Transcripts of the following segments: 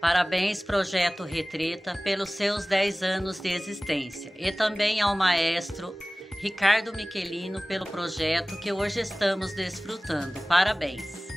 Parabéns, Projeto Retreta, pelos seus 10 anos de existência. E também ao maestro Ricardo Miquelino pelo projeto que hoje estamos desfrutando. Parabéns.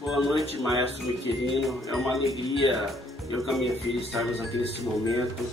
Boa noite, maestro Miquelino. É uma alegria eu com a minha filha estarmos aqui nesse momento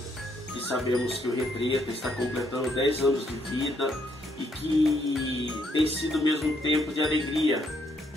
e sabemos que o Retreta está completando 10 anos de vida e que tem sido mesmo um tempo de alegria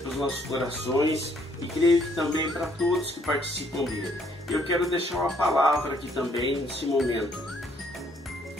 para os nossos corações e creio que também para todos que participam dele. Eu quero deixar uma palavra aqui também nesse momento,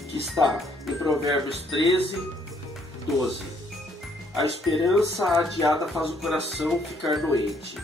que está em Provérbios 13, 12. A esperança adiada faz o coração ficar doente,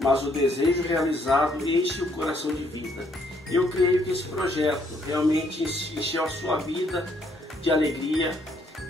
mas o desejo realizado enche o coração de vida. Eu creio que esse projeto realmente encheu a sua vida de alegria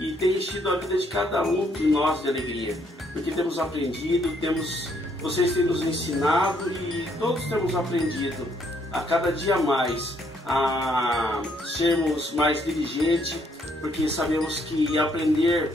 e tem enchido a vida de cada um de nós de alegria, porque temos aprendido, temos vocês têm nos ensinado e todos temos aprendido a cada dia mais a sermos mais diligentes, porque sabemos que aprender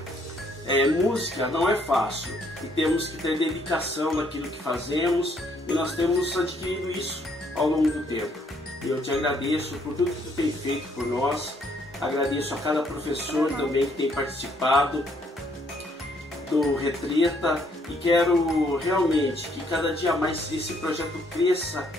é, música não é fácil e temos que ter dedicação naquilo que fazemos e nós temos adquirido isso ao longo do tempo. Eu te agradeço por tudo que tu tem feito por nós, agradeço a cada professor também que tem participado do Retreta e quero realmente que cada dia mais esse projeto cresça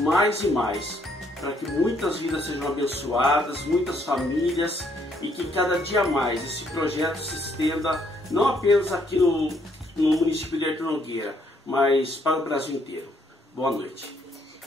mais e mais, para que muitas vidas sejam abençoadas, muitas famílias e que cada dia mais esse projeto se estenda não apenas aqui no, no município de Artur Nogueira, mas para o Brasil inteiro. Boa noite.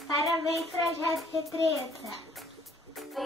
Parabéns, Projeto Retreta.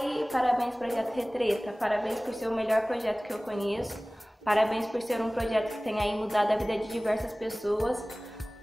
E parabéns, Projeto Retreta. Parabéns por ser o melhor projeto que eu conheço. Parabéns por ser um projeto que tem aí mudado a vida de diversas pessoas.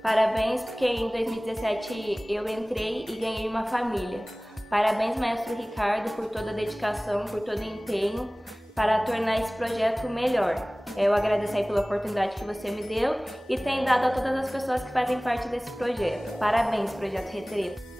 Parabéns porque em 2017 eu entrei e ganhei uma família. Parabéns, Maestro Ricardo, por toda a dedicação, por todo o empenho para tornar esse projeto melhor. Eu agradeço aí pela oportunidade que você me deu e tem dado a todas as pessoas que fazem parte desse projeto. Parabéns, Projeto Retreta!